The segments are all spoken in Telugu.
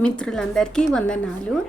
మిత్రులందరికీ వందనాలు.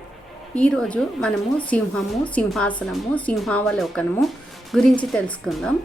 ఈరోజు మనము సింహము సింహాసనము సింహావలోకనము గురించి తెలుసుకుందాం.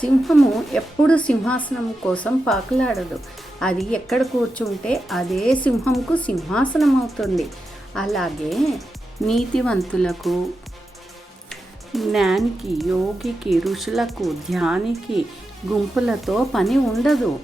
సింహము ఎప్పుడు సింహాసనం కోసం పాకులాడదు. అది ఎక్కడ కూర్చుంటే అదే సింహంకు సింహాసనం అవుతుంది అలాగే నీతివంతులకు జ్ఞానికి యోగికి ఋషులకు ధ్యానికి గుంపులతో పని ఉండదు.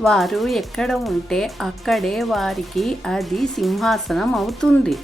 వారు ఎక్కడ ఉంటే అక్కడే వారికి అది సింహాసనం అవుతుంది.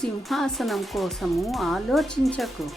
సింహాసనం కోసము ఆలోచించకు.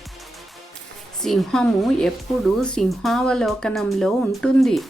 సింహము ఎప్పుడు సింహావలోకనంలో ఉంటుంది.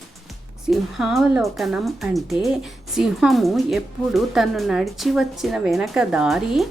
సింహావలోకనం అంటే సింహము ఎప్పుడు తను నడిచి వచ్చిన వెనక దారి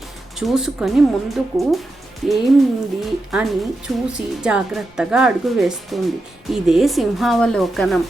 చూసుకొని ముందుకు ఏముంది అని చూసి జాగ్రత్తగా అడుగు వేస్తుంది. ఇదే సింహావలోకనం.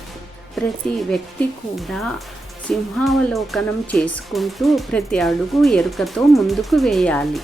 ప్రతి వ్యక్తి కూడా సింహావలోకనం చేసుకుంటూ ప్రతి అడుగు ఎరుకతో ముందుకు వేయాలి.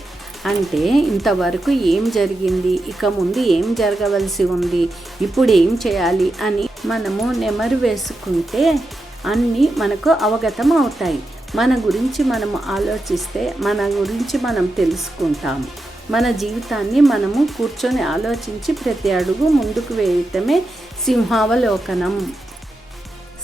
అంటే ఇంతవరకు ఏం జరిగింది? ఇక ముందు ఏం జరగవలసి ఉంది? ఇప్పుడు ఏం చేయాలి? అని మనము నెమరు వేసుకుంటే అన్నీ మనకు అవగతం అవుతాయి. మన గురించి మనం ఆలోచిస్తే మన గురించి మనం తెలుసుకుంటాము మన జీవితాన్ని మనము కూర్చొని ఆలోచించి ప్రతి అడుగు ముందుకు వేయటమే సింహావలోకనం.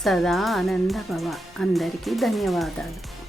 సదా ఆనందభవ అందరికీ ధన్యవాదాలు.